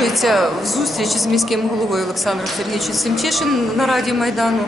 продовжується зустріч з міським головою Олександром Сергійовичем Семчишин на Раді Майдану.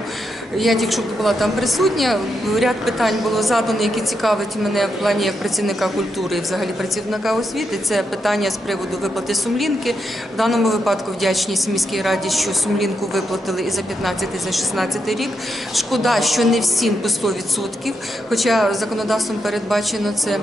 Я тільки що була там присутня. Ряд питань було задано, які цікавить мене в плані як працівника культури і взагалі працівника освіти. Це питання з приводу виплати сумлінки. В даному випадку вдячність міській раді, що сумлінку виплатили і за 15, і за 16 рік. Шкода, що не всім по 100%, хоча законодавством передбачено це.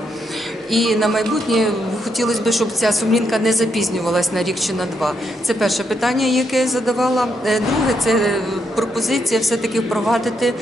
І на майбутнє хотілося б, щоб ця сумлінка не запізнювалась на рік чи на два. Це перше питання, яке я задавала. Е, Друге, це е, пропозиція все-таки впровадити.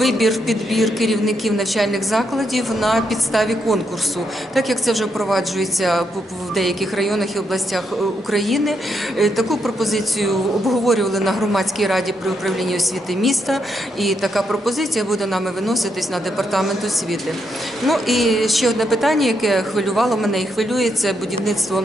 Вибір, підбір керівників навчальних закладів на підставі конкурсу, так як це вже впроваджується в деяких районах і областях е, України. Е, Таку пропозицію обговорювали на громадській раді при управлінні освіти міста, і така пропозиція буде нами виноситись на департамент освіти. Ну і ще одне питання, яке хвилювало мене і хвилює, це будівництво.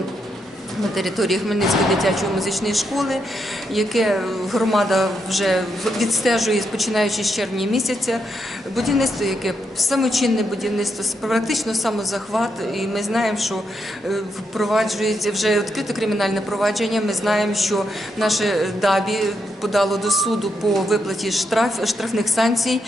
На території Хмельницької дитячої музичної школи, яке громада вже відстежує починаючи з червня місяця. Будівництво, яке самочинне будівництво, практично самозахват. І ми знаємо, що е, впроваджується вже відкрите кримінальне провадження. Ми знаємо, що наше ДАБІ подало до суду по виплаті штраф, штрафних санкцій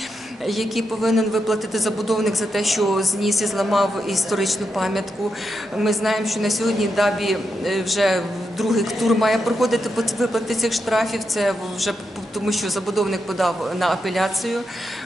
які повинен виплатити забудовник за те, що зніс і зламав історичну пам'ятку. Ми знаємо, що на сьогодні ДАБІ е, вже другий тур має проходити по виплати цих штрафів. Це вже тому, що забудовник подав на апеляцію.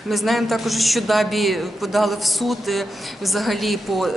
Ми знаємо також, що ДАБІ подали в суд е, взагалі по е,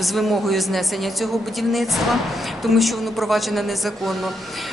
з вимогою знесення цього будівництва, тому що воно проваджене незаконно.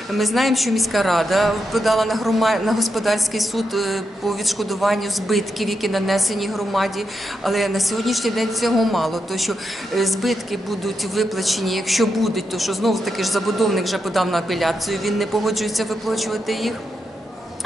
Ми знаємо, що міська рада подала на грома... на господарський суд по відшкодуванню збитків, які нанесені громаді. Але на сьогоднішній день цього мало. То що е, збитки будуть виплачені, якщо будуть, то що знову таки ж забудовник вже подав на апеляцію. Він не погоджується виплачувати їх.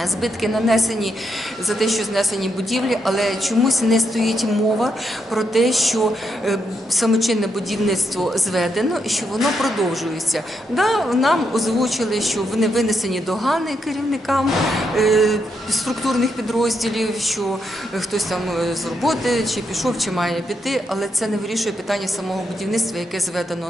Збитки нанесені за те, що знесені будівлі, але чомусь не стоїть мова про те, що е, самочинне будівництво зведено і що воно продовжується. Да, нам озвучили, що вони винесені догани керівникам е, структурних підрозділів, що хтось там е, з роботи чи пішов, чи має піти, але це не вирішує питання самого будівництва, яке зведено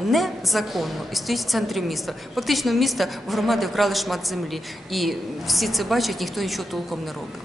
незаконно і стоїть в центрі міста. Фактично, міста в громади вкрали шмат землі, і всі це бачать, ніхто нічого толком не робить.